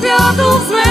obiadów z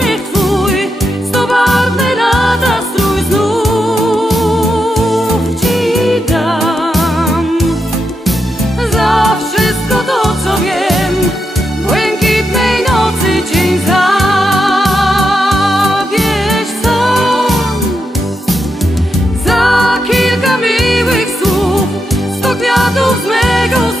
miłych słów Sto kwiatów z mego serca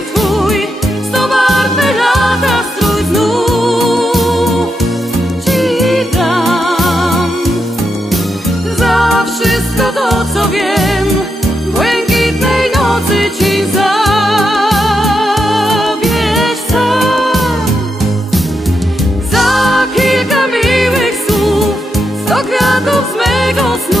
ptaków z mego snu daj.